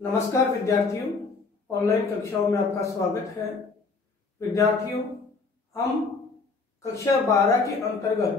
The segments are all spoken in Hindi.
नमस्कार विद्यार्थियों ऑनलाइन कक्षाओं में आपका स्वागत है। विद्यार्थियों, हम कक्षा 12 के अंतर्गत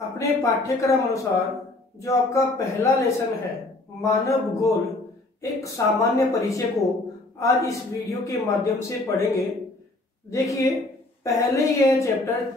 अपने पाठ्यक्रम अनुसार जो आपका पहला लेसन है, मानव भूगोल एक सामान्य परिचय को आज इस वीडियो के माध्यम से पढ़ेंगे। देखिए, पहले यह चैप्टर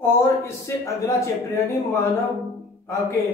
और इससे अगला चैप्टर यानी मानव, आपके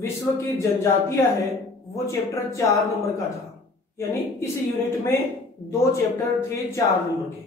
विश्व की जनजातियाँ है वो चैप्टर चार नंबर का था। यानी इस यूनिट में दो चैप्टर थे चार नंबर के।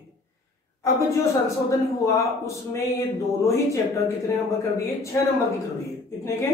अब जो संशोधन हुआ, उसमें ये दोनों ही चैप्टर कितने नंबर कर दिए? छह नंबर के कर दिए। कितने के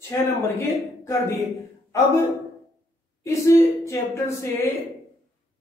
छह नंबर के कर दिए। अब इस चैप्टर से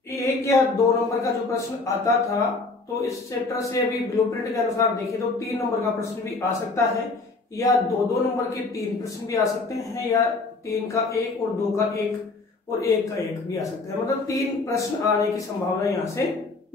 एक या दो नंबर का जो प्रश्न आता था तो इस चैप्टर से अभी ब्लूप्रिंट के अनुसार देखें तो तीन नंबर का प्रश्न भी आ सकता है, या दो दो नंबर के तीन प्रश्न भी आ सकते हैं, या तीन का एक और दो का एक और एक का एक भी आ सकता है। मतलब तीन प्रश्न आने की संभावना यहाँ से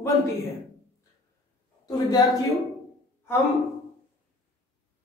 बनती है। तो विद्यार्थियों, हम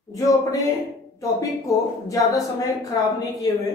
जो अपने टॉपिक को ज़्यादा समय खराब नहीं किए हुए,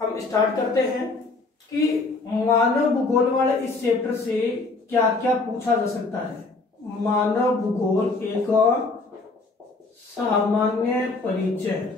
हम स्टार्ट करते हैं कि मानव भूगोल वाले इस चैप्टर से क्या क्या पूछा जा सकता है। मानव भूगोल एक सामान्य परिचय।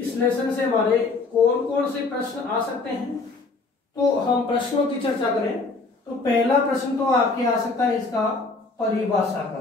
इस लेसन से हमारे कौन कौन से प्रश्न आ सकते हैं? तो हम प्रश्नों की चर्चा करें। तो पहला प्रश्न तो आपके आ सकता है इसका परिभाषा का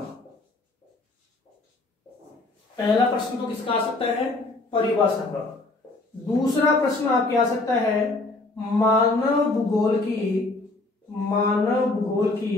पहला प्रश्न तो किसका आ सकता है? परिभाषा का दूसरा प्रश्न आपके आ सकता है मानव भूगोल की, मानव भूगोल की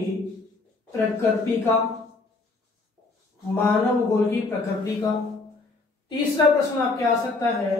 प्रकृति का, मानव भूगोल की प्रकृति का। तीसरा प्रश्न आपके आ सकता है,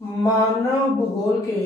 मानव भूगोल के,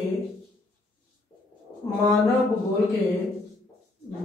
मानव भूगोल के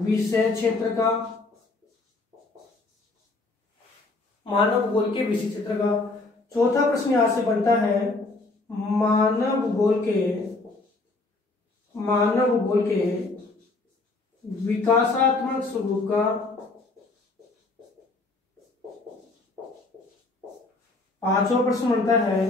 विषय क्षेत्र का, मानव भूगोल के विषय क्षेत्र का चौथा प्रश्न यहाँ से बनता है, मानव भूगोल के, मानव भूगोल के विकासात्मक स्वरूप का पांचवा प्रश्न बनता है,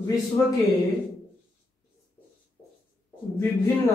विश्व के विभिन्न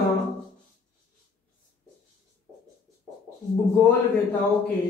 भूगोल वेताओं के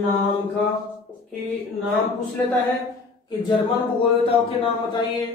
नाम का, कि नाम पूछ लेता है कि जर्मन भूगोल वेताओं के नाम बताइए,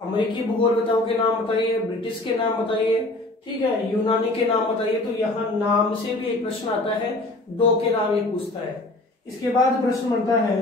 अमेरिकी भूगोल वेताओं के नाम बताइए, ब्रिटिश के नाम बताइए, ठीक है, यूनानी के नाम बताइए तो यहाँ नाम से भी एक प्रश्न आता है, दो के नाम ये पूछता है। इसके बाद प्रश्न बनता है,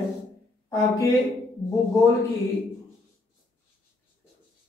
आपके भूगोल की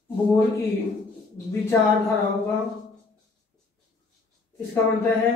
भूगोल की विचारधाराओं का इसका बनता है,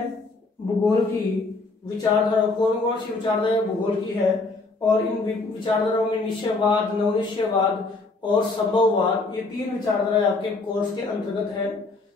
भूगोल की विचारधारा कौन कौन सी विचारधारा भूगोल की है, और इन विचारधाराओं में निश्चयवाद, नवनिश्चयवाद और संभववाद, ये तीन विचारधाराएँ आपके कोर्स के अंतर्गत है।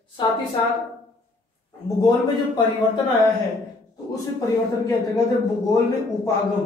साथ ही साथ, भूगोल में जो परिवर्तन आया है तो उस परिवर्तन के अंतर्गत भूगोल में उपागम।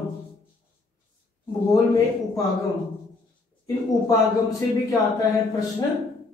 भूगोल में उपागम। इन उपागम से भी क्या आता है? प्रश्न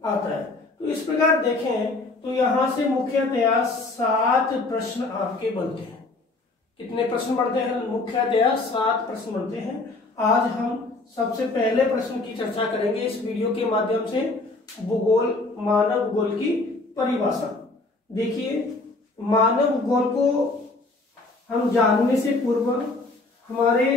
आता है। तो इस प्रकार देखें तो यहाँ से मुख्यतया सात प्रश्न आपके बनते हैं। कितने प्रश्न बढ़ते हैं? मुख्यतया सात प्रश्न बनते हैं। आज हम सबसे पहले प्रश्न की चर्चा करेंगे इस वीडियो के माध्यम से, भूगोल, मानव भूगोल की परिभाषा। देखिए, मानव भूगोल को हम जानने से पूर्व हमारे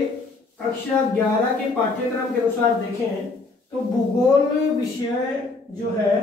कक्षा 11 के पाठ्यक्रम के अनुसार देखें तो भूगोल विषय जो है,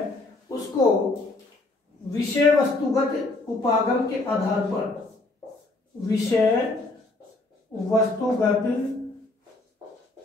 उसको विषय वस्तुगत उपागम के आधार पर, विषय वस्तुगत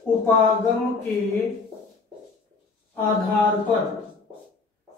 उपागम के आधार पर,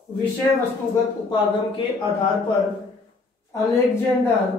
विषय वस्तुगत उपागम के आधार पर, अलेक्जेंडर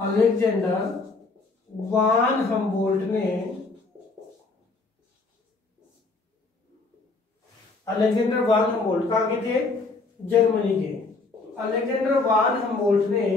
अलेक्जेंडर वान हमबोल्ट ने अलेक्जेंडर वान हमबोल्ट कहा के थे? जर्मनी के। अलेक्जेंडर वान हमबोल्ट ने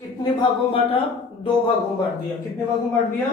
कितने भागों बांटा? दो भागों बांट दिया। कितने भागों बांट दिया?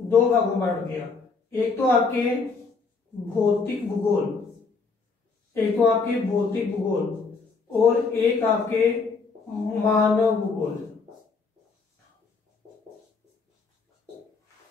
दो भागों बांट दिया। एक तो आपके भौतिक भूगोल। एक तो आपके भौतिक भूगोल और एक आपके मानव भूगोल।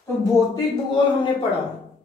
तो भौतिक भूगोल हमने पढ़ा।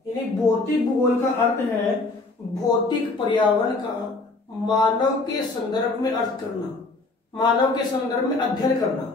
यानी भौतिक भूगोल का अर्थ है भौतिक पर्यावरण का मानव के संदर्भ में अर्थ करना, मानव के संदर्भ में अध्ययन करना।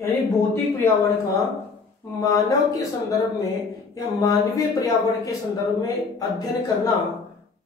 यानी भौतिक पर्यावरण का मानव के संदर्भ में या मानवीय पर्यावरण के संदर्भ में अध्ययन करना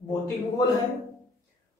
भौतिक भूगोल है।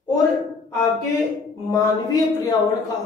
और आपके मानवीय पर्यावरण का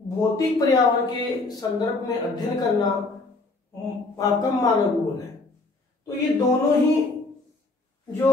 भौतिक पर्यावरण के संदर्भ में अध्ययन करना मानव भूगोल है। तो ये दोनों ही जो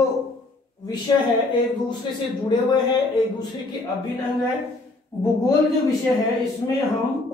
विषय है, एक दूसरे से जुड़े हुए हैं, एक दूसरे के अभिन्न अंग है। भूगोल जो विषय है, इसमें हम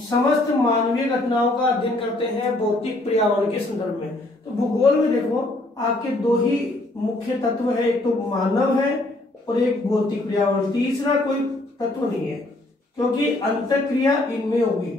समस्त मानवीय घटनाओं का अध्ययन करते हैं भौतिक पर्यावरण के संदर्भ में। तो भूगोल में देखो, आपके दो ही मुख्य तत्व है, एक तो मानव है और एक भौतिक पर्यावरण। तीसरा कोई तत्व नहीं है, क्योंकि अंत क्रिया इनमें होगी।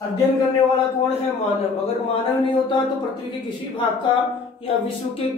अध्ययन करने वाला कौन है? मानव। अगर मानव नहीं होता तो पृथ्वी के किसी भाग का या विश्व के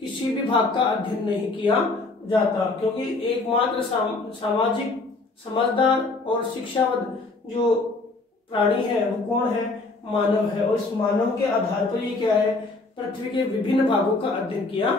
किसी भी भाग का अध्ययन नहीं किया जाता। क्योंकि एकमात्र साम, सामाजिक समझदार और शिक्षावद जो प्राणी है वो कौन है? मानव है। और इस मानव के आधार पर ये क्या है? पृथ्वी के विभिन्न भागों का अध्ययन किया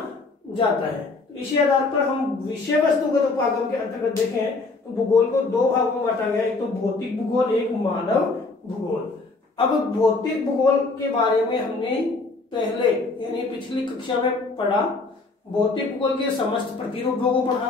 जाता है। तो इसी आधार पर हम विषय वस्तुगत उपागम के अंतर्गत देखें तो भूगोल को दो भागों में बांटा गया। एक तो भौतिक भूगोल एक मानव। भूगोल। अब भौतिक भूगोल के बारे में हमने पहले, यानी पिछली कक्षा में पढ़ा। भौतिक भूगोल के समस्त प्रतिरूपों को पढ़ा।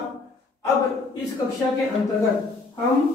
अब इस कक्षा के अंतर्गत हम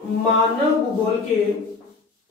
मानव भूगोल के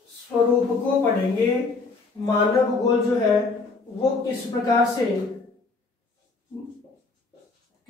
स्वरूप को पढ़ेंगे। मानव भूगोल जो है, वो किस प्रकार से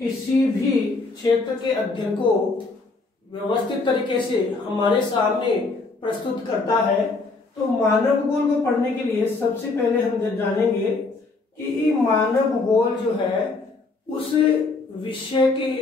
किसी भी क्षेत्र के अध्ययन को व्यवस्थित तरीके से हमारे सामने प्रस्तुत करता है तो मानव भूगोल को पढ़ने के लिए सबसे पहले हम जानेंगे कि मानव भूगोल जो है, उस विषय के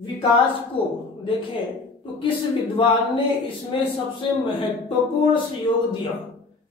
विकास को देखें तो किस विद्वान ने इसमें सबसे महत्वपूर्ण सहयोग दिया?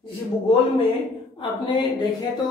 जिसे भूगोल में आपने देखे तो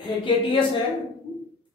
हेकेटियस है,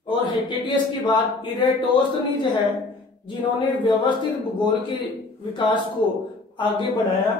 और हेकेटियस के बाद इरेटोस्थनीज है, जिन्होंने व्यवस्थित भूगोल के विकास को आगे बढ़ाया।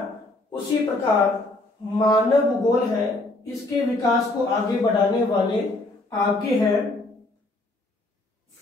उसी प्रकार मानव भूगोल है, इसके विकास को आगे बढ़ाने वाले आपके हैं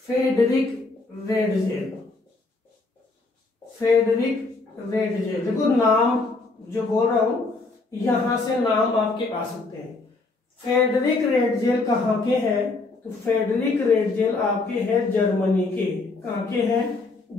फेडरिक रेडजेल फेडरिक रेडजेल देखो, नाम जो बोल रहा हूँ, यहाँ से नाम आपके आ सकते हैं। फेडरिक रेडजेल कहाँ के हैं? तो फेडरिक रेडजेल आपके हैं जर्मनी के। कहा के हैं?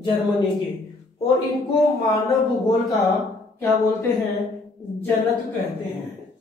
जर्मनी के। और इनको मानव भूगोल का क्या बोलते हैं? जनक कहते हैं।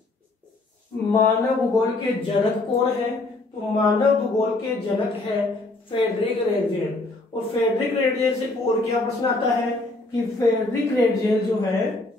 मानव भूगोल के जनक कौन है? तो मानव भूगोल के जनक है फेडरिक रेडजेल। और फेडरिक रेडजेल से और क्या प्रश्न आता है कि फेडरिक रेडजेल जो है,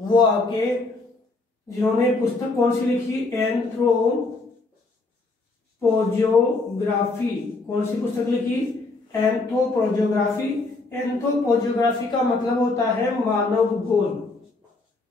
वो आपके, जिन्होंने पुस्तक कौन सी लिखी? एंथ्रोपोजियोग्राफी। कौन सी पुस्तक लिखी? एंथ्रोपोजियोग्राफी। एंथ्रोपोजियोग्राफी का मतलब होता है मानव भूगोल।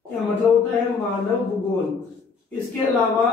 क्या मतलब होता है मानव भूगोल। इसके अलावा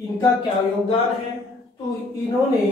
इनका क्या योगदान है? तो इन्होंने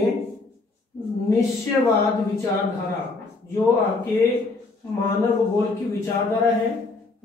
निश्चयवाद विचारधारा, जो आपके मानव भूगोल की विचारधारा है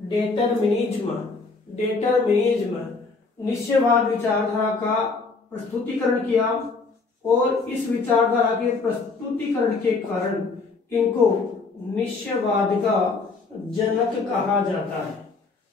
डेटरमिनिज्म डेटरमिनिज्म निश्चयवाद विचारधारा का प्रस्तुतिकरण किया और इस विचारधारा के प्रस्तुतिकरण के कारण इनको निश्चयवाद का जनक कहा जाता है।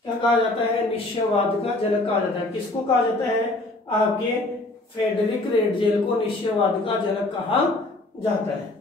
क्या कहा जाता है? निश्चयवाद का जनक कहा जाता है। किसको कहा जाता है? आपके फेडरिक रेडजेल को निश्चयवाद का जनक कहा जाता है।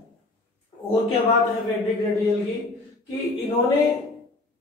और क्या बात है फेडरिक रेडजेल की? कि इन्होंने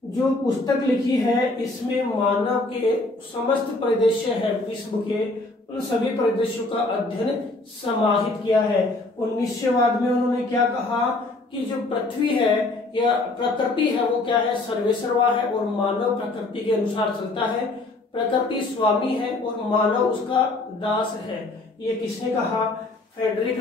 जो पुस्तक लिखी है, इसमें मानव के समस्त परिदृश्य है, विश्व के, उन सभी परिदृश्यों का अध्ययन समाहित किया है। और निश्चयवाद में उन्होंने क्या कहा? कि जो पृथ्वी है या प्रकृति है, वो क्या है? सर्वेसर्वा है और मानव प्रकृति के अनुसार चलता है। प्रकृति स्वामी है और मानव उसका दास है। ये किसने कहा? फेडरिक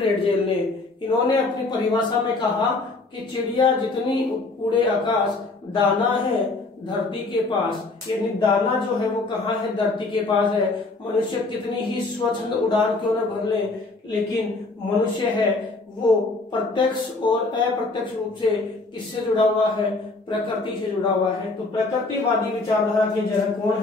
रेडजेल ने। इन्होंने अपनी परिभाषा में कहा कि चिड़िया जितनी उड़े आकाश, दाना है धरती के पास। यानी दाना जो है, वो कहाँ है? धरती के पास है। मनुष्य कितनी ही स्वच्छंद उड़ान क्यों न भर ले, लेकिन मनुष्य है, वो प्रत्यक्ष और अप्रत्यक्ष रूप से किससे जुड़ा हुआ है? प्रकृति से जुड़ा हुआ है। तो प्रकृतिवादी विचारधारा के जनक कौन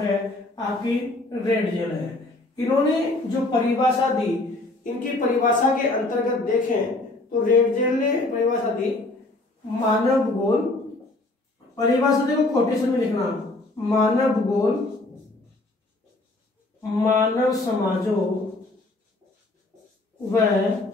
है? आपकी रेड जेल है। इन्होंने जो परिभाषा दी, इनकी परिभाषा के अंतर्गत देखें तो रेड जेल ने परिभाषा दी, मानव भूगोल। परिभाषा देखो कोटेशन में लिखना। मानव भूगोल, मानव समाजों व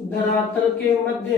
धरातल के मध्य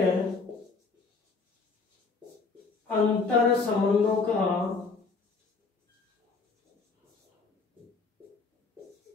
अंतर संबंधों का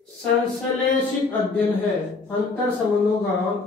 संश्लेषित अध्ययन है। अंतर संबंधों का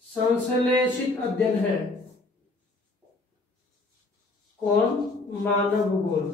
संश्लेषित अध्ययन है। कौन? मानव भूगोल।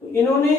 तो इन्होंने,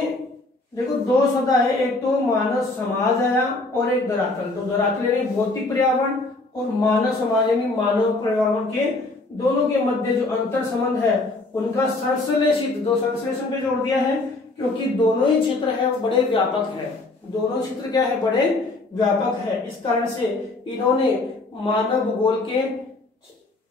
देखो, दो शब्द आए। एक तो मानव समाज आया और एक धरातल। तो धरातल यानी भौतिक पर्यावरण और मानव समाज यानी मानव पर्यावरण के दोनों के मध्य जो अंतर संबंध है, उनका संश्लेषित, दो संश्लेषण पे जोड़ दिया है, क्योंकि दोनों ही क्षेत्र है बड़े व्यापक है। दोनों क्षेत्र क्या है? बड़े व्यापक है। इस कारण से इन्होंने मानव भूगोल के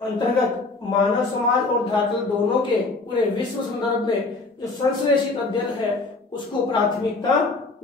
अंतर्गत मानव समाज और धरातल दोनों के पूरे विश्व संदर्भ में जो संश्लेषित अध्ययन है, उसको प्राथमिकता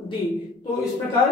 दी। तो इस प्रकार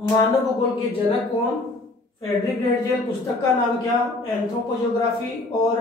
मानव भूगोल के जनक कौन? फेडरिक रेडजेल पुस्तक का नाम क्या? एंथ्रोपोजियोग्राफी और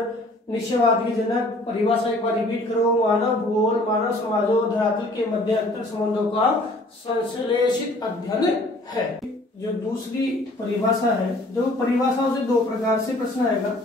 निश्चयवाद के जनक परिभाषा एक बार रिपीट करो। मानव भूगोल, मानव समाजों धरातल के मध्य अंतर संबंधों का संश्लेषित अध्ययन है। जो दूसरी परिभाषा है, जो परिभाषाओं से दो प्रकार से प्रश्न आएगा।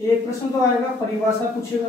एक प्रश्न तो आएगा, परिभाषा पूछेगा।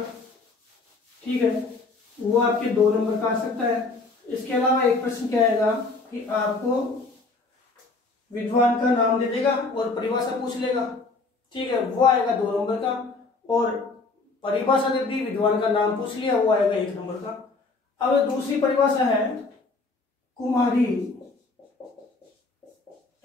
ठीक है? वो आपके दो नंबर का आ सकता है। इसके अलावा एक प्रश्न क्या आएगा कि आपको विद्वान का नाम दे देगा और परिभाषा पूछ लेगा। ठीक है, वो आएगा दो नंबर का और परिभाषा दे दी विद्वान का नाम पूछ लिया, वो आएगा एक नंबर का। अब दूसरी परिभाषा है, कुमारी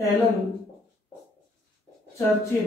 एलन चर्चिल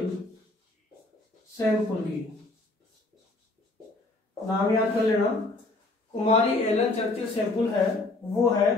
सैंपल नाम याद कर लेना, कुमारी एलन चर्चिल सैंपल है, वो है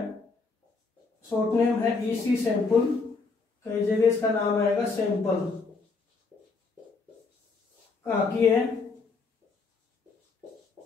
शॉर्ट नेम है ईसी सैंपल कई जगह इसका नाम आएगा सैंपल। कहा की है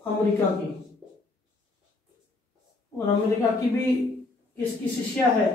अमेरिका की। और अमेरिका की भी किसकी शिष्या है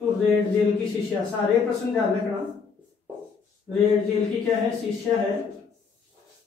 तो रेड जेल की शिष्या। सारे प्रश्न ध्यान रखना। रेड जेल की क्या है? शिष्या है।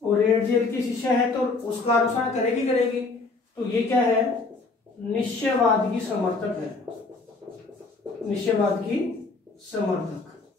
और रेड जेल की शिष्या है तो उसका अनुसरण करेगी करेगी। तो ये क्या है? निश्चयवाद की समर्थक है। निश्चयवाद की समर्थक।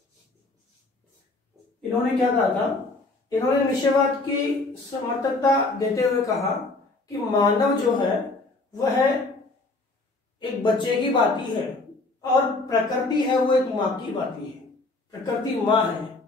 इन्होंने क्या कहा था? इन्होंने निश्चयवाद की समर्थकता देते हुए कहा कि मानव जो है, वह एक बच्चे की बाती है और प्रकृति है, वो एक माँ की बाती है। प्रकृति माँ है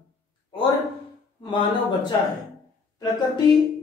और मानव बच्चा है। प्रकृति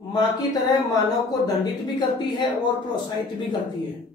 माँ की तरह मानव को दंडित भी करती है और प्रोत्साहित भी करती है।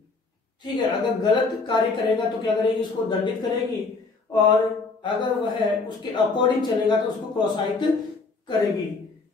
ठीक है, अगर गलत कार्य करेगा तो क्या करेगी? उसको दंडित करेगी। और अगर वह उसके अकॉर्डिंग चलेगा तो उसको प्रोत्साहित करेगी।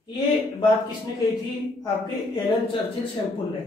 ये बात किसने कही थी? आपके एलन चर्चिल शैम्पुल ने।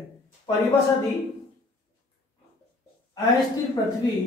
परिभाषा दी अस्थिर पृथ्वी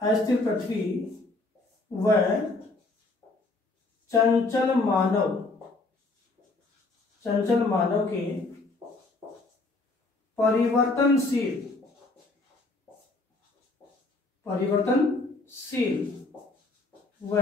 अस्थिर पृथ्वी व चंचल मानव चंचल मानव के परिवर्तनशील। परिवर्तनशील। व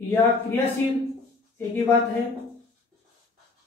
या क्रियाशील, एक ही बात है।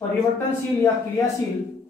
परिवर्तनशील या क्रियाशील,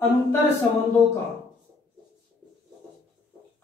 अंतर संबंधों का।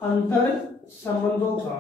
अंतर संबंधों का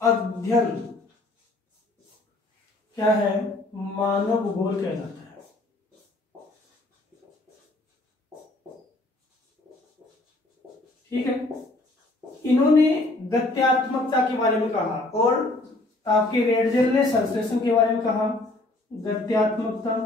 अध्ययन। क्या है? मानव भूगोल कहलाता है। ठीक है? इन्होंने गत्यात्मकता के बारे में कहा और आपके रेडजेल ने संश्लेषण के बारे में कहा, गत्यात्मकता।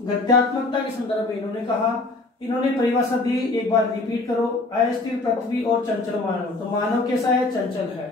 गत्यात्मकता के संदर्भ में इन्होंने कहा, इन्होंने परिभाषा दी, एक बार रिपीट करो अस्थिर पृथ्वी और चंचल मानव। तो मानव कैसा है? चंचल है।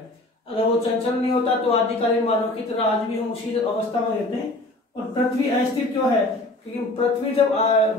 अगर वो चंचल नहीं होता तो आदिकालीन मानव की तरह आज भी हम उसी अवस्था में रहते हैं। और पृथ्वी अस्थिर क्यों है? क्योंकि पृथ्वी जब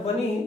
बनी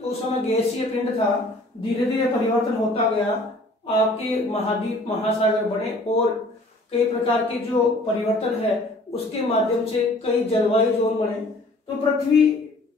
तो उस समय गैसीय पिंड था। धीरे धीरे परिवर्तन होता गया। आपके महाद्वीप, महासागर बने और कई प्रकार के जो परिवर्तन है, उसके माध्यम से कई जलवायु जोन बने। तो पृथ्वी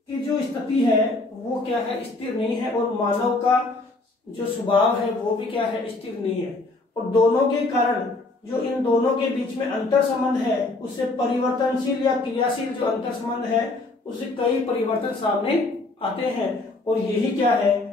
की जो स्थिति है, वो क्या है? स्थिर नहीं है और मानव का जो स्वभाव है, वो भी क्या है? स्थिर नहीं है। और दोनों के कारण जो इन दोनों के बीच में अंतर संबंध है, उससे परिवर्तनशील या क्रियाशील जो अंतर संबंध है, उससे कई परिवर्तन सामने आते हैं। और यही क्या है?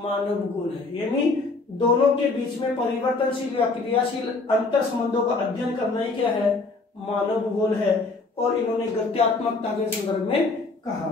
मानव गुण है। यानी दोनों के बीच में परिवर्तनशील या क्रियाशील अंतर संबंधों का अध्ययन करना ही क्या है? मानव भूगोल है, और इन्होंने गत्यात्मकता के संदर्भ में कहा।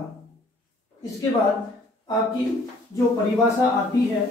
इसके बाद आपकी जो परिभाषा आती है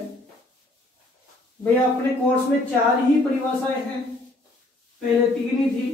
भैया अपने कोर्स में चार ही परिभाषाएँ हैं। पहले तीन ही थी,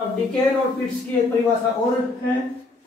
अब डिकेन और पिट्स की एक परिभाषा और है।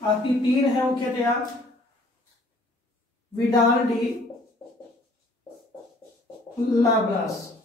आती तीन है मुख्यतया। विडाल्डी लाब्लास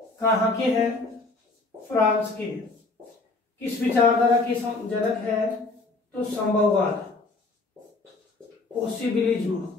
कहा के है? फ्रांस के किस विचारधारा की जनक है? तो संभववाद। पॉसिबिलिज्म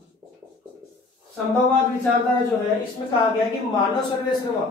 संभववाद विचारधारा जो है, इसमें कहा गया है कि मानव सर्वेश्रवा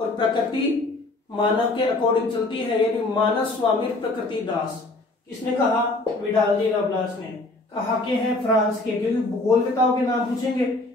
और प्रकृति मानव के अकॉर्डिंग चलती है, यानी मानव स्वामी प्रकृति दास। किसने कहा? विडालजी लाब्लास ने। कहा के हैं? फ्रांस के। क्योंकि भूगोलवेताओं के नाम पूछेंगे।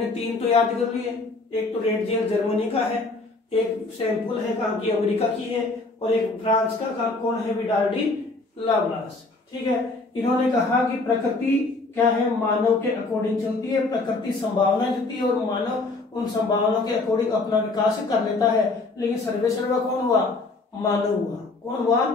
हमने तीन तो याद कर लिए एक तो रेड जेल जर्मनी का है, एक सैंपल है कहा की, अमेरिका की है, और एक फ्रांस का कहा, कौन है विडाल्डी लाब्लास ठीक है? इन्होंने कहा कि प्रकृति क्या है? मानव के अकॉर्डिंग चलती है, प्रकृति संभावना देती है, और मानव उन संभावनाओं के अकॉर्डिंग अपना विकास कर लेता है। लेकिन सर्वे सर्वा कौन हुआ? मानव हुआ। कौन हुआ?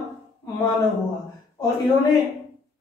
मानव हुआ। और इन्होंने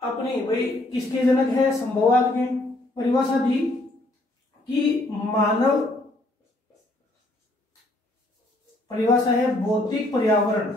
अपनी, भाई, किसके जनक है? संभववाद के। परिभाषा दी। कि मानव परिभाषा है भौतिक पर्यावरण।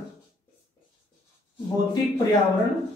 भौतिक पर्यावरण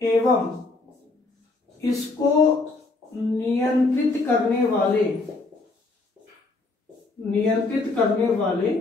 एवं इसको नियंत्रित करने वाले, नियंत्रित करने वाले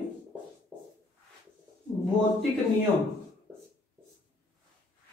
भौतिक नियम।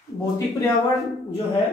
भौतिक पर्यावरण जो है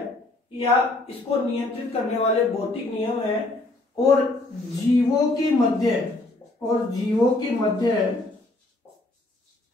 या इसको नियंत्रित करने वाले भौतिक नियम है और जीवों के मध्य, और जीवों के मध्य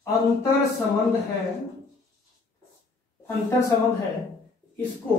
अंतर संबंध है। अंतर संबंध है। इसको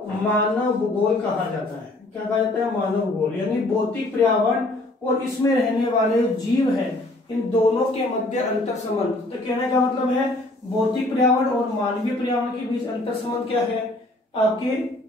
मानव भूगोल कहा जाता है। क्या कहा जाता है? मानव भूगोल, यानी भौतिक पर्यावरण और इसमें रहने वाले जीव है। इन दोनों के मध्य अंतर संबंध तो कहने का मतलब है, भौतिक पर्यावरण और मानवीय पर्यावरण के बीच अंतर संबंध क्या है? आपके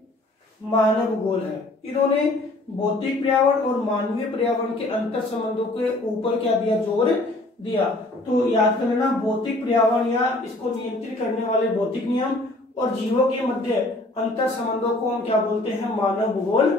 मानव भूगोल है। इन्होंने भौतिक पर्यावरण और मानवीय पर्यावरण के अंतर संबंधों के ऊपर क्या दिया? ज़ोर दिया। तो याद कर लेना भौतिक पर्यावरण या इसको नियंत्रित करने वाले भौतिक नियम और जीवों के मध्य अंतर संबंधों को हम क्या बोलते हैं? मानव भूगोल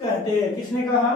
कहते हैं। किसने कहा?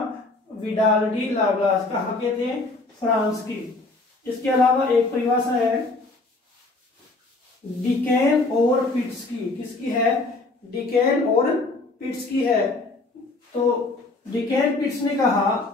विडालडी लाब्लास कहा के थे फ्रांस की। इसके अलावा एक परिभाषा है, डिकेन और पिट्स की। किसकी है? डिकेन और पिट्स की है। तो डिकेन पिट्स ने कहा,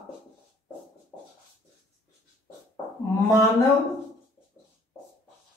मानव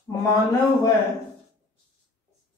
मानव व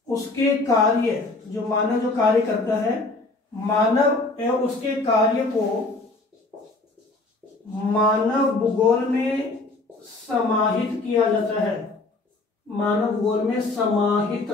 उसके कार्य, जो मानव जो कार्य करता है, मानव एवं उसके कार्य को मानव भूगोल में समाहित किया जाता है। मानव भूगोल में समाहित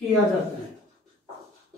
किया जाता है।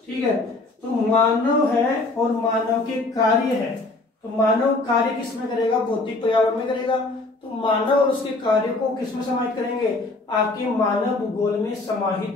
ठीक है? तो मानव है और मानव के कार्य है। तो मानव कार्य किसमें करेगा? भौतिक पर्यावरण में करेगा। तो मानव और उसके कार्य को किसमें समाहित करेंगे? आपके मानव भूगोल में समाहित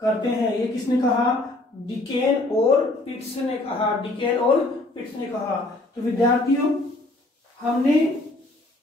करते हैं। ये किसने कहा? डिकेन और पिट्स ने कहा। डिकेन और पिट्स ने कहा। तो विद्यार्थियों, हमने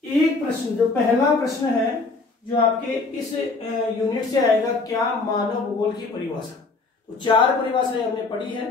एक प्रश्न, जो पहला प्रश्न है, जो आपके इस यूनिट से आएगा, क्या मानव भूगोल की परिभाषा? तो चार परिभाषाएँ हमने पढ़ी है।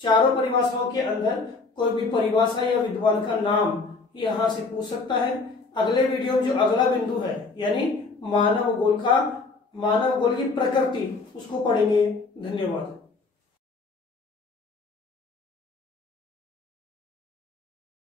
चारों परिभाषाओं के अंदर कोई भी परिभाषा या विद्वान का नाम यहाँ से पूछ सकता है। अगले वीडियो में जो अगला बिंदु है, यानी मानव गोल का, मानव गोल की प्रकृति, उसको पढ़ेंगे। धन्यवाद।